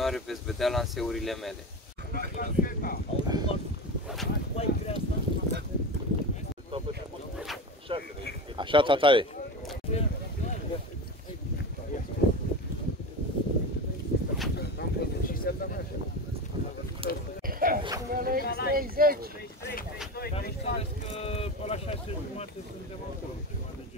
continuare veți vedea lanseurile mele. Așa, tatare.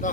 Da.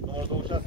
Numărul 26.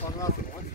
Fac lasă, mulți.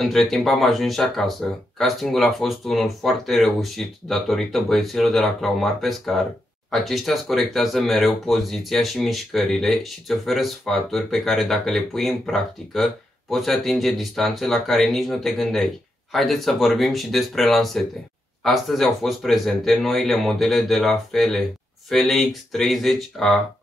Între timp am ajuns și acasă. Castingul a fost unul foarte reușit datorită băieților de la Claumar Pescar. Aceștia îți corectează mereu poziția și mișcările și îți oferă sfaturi pe care dacă le pui în practică, poți atinge distanțe la care nici nu te gândeai. Haideți să vorbim și despre lansete. Astăzi au fost prezente noile modele de la Fele, FLX 30A,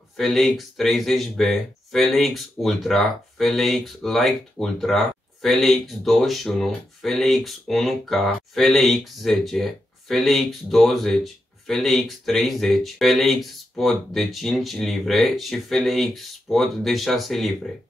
FLX 30B, FLX Ultra, FLX Light Ultra, FLX21, FLX1K, FLX10, FLX20, FLX30, FLX Spot de 5 livre și FLX Spot de 6 livre.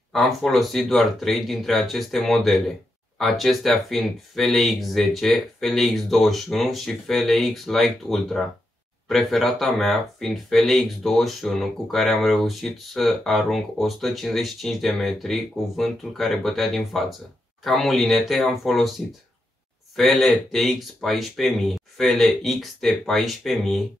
Am folosit doar 3 dintre aceste modele, acestea fiind FLX10, FLX21 și FLX Light Ultra. Preferata mea fiind FLX21 cu care am reușit să arunc 155 de metri cu vântul care bătea din față. Ca mulinete am folosit FL TX 14000, FL XT 14000,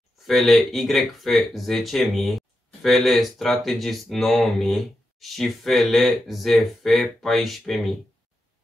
FL YF 10000, FL Strategist 9000 și FL ZF 14000.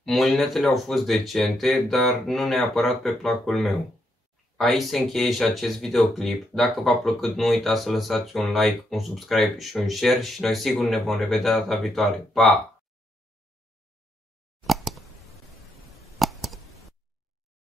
Mulinetele au fost decente, dar nu neapărat pe placul meu. Aici se încheie și acest videoclip. Dacă v-a plăcut, nu uitați să lăsați un like, un subscribe și un share și noi sigur ne vom revedea data viitoare. Pa!